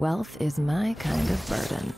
Wealth is my kind of burden.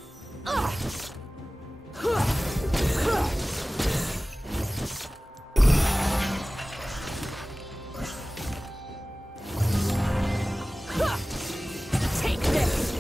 Take this!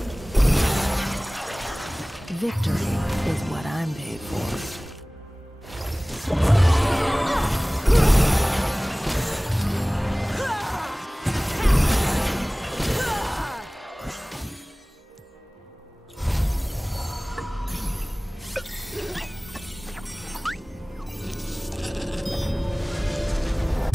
Victory is what I'm paid for.